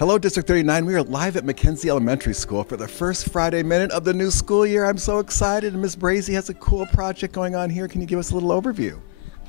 Hello, District 39. We are live at McKenzie Elementary School for the first Friday minute of the new school year. I'm so excited. And Ms. Brazy has a cool project going on here. Can you give us a little overview?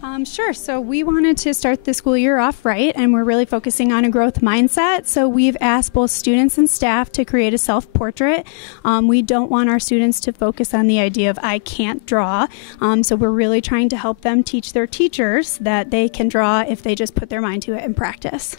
Um, sure. So we wanted to start the school year off right, and we're really focusing on a growth mindset. So we've asked both students and staff to create a self portrait. Um, we don't want our students to focus on the idea of I can't draw. Um, so we're really trying to help them teach their teachers that they can draw if they just put their mind to it and practice.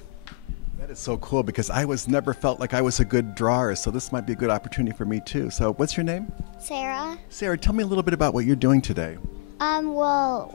That is so cool because I was never felt like I was a good drawer, so this might be a good opportunity for me too. So, what's your name? Sarah. Sarah, tell me a little bit about what you're doing today. Um, well,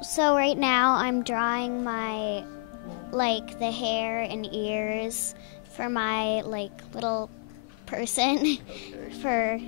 so right now I'm drawing my, like, the hair and ears for my, like, little person for,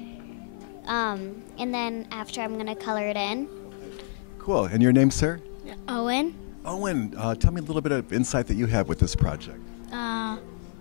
um, and then after I'm gonna color it in. Cool. And your name, sir? Owen. Owen, uh, tell me a little bit of insight that you have with this project. Uh,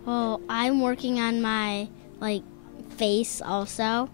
well, I'm working on my like face also,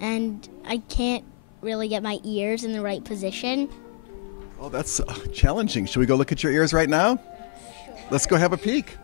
and I can't really get my ears in the right position. Oh, that's uh, challenging. Should we go look at your ears right now? Let's go have a peek.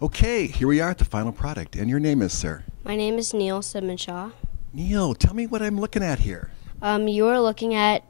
Okay, here we are at the final product. And your name is, sir? My name is Neil Simonshaw. Neil, tell me what I'm looking at here. Um, you are looking at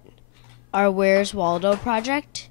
our Where's Waldo project,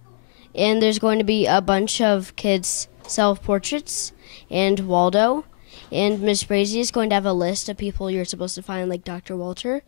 and there's going to be a bunch of kids' self portraits and Waldo. And Miss Brazy is going to have a list of people you're supposed to find, like Dr. Walter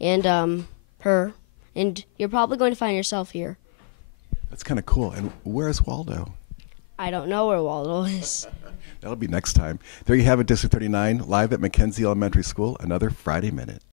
and um, her. And you're probably going to find yourself here. That's kind of cool. And where's Waldo? I don't know where Waldo is. That'll be next time. There you have it, District 39, live at McKenzie Elementary School, another Friday Minute.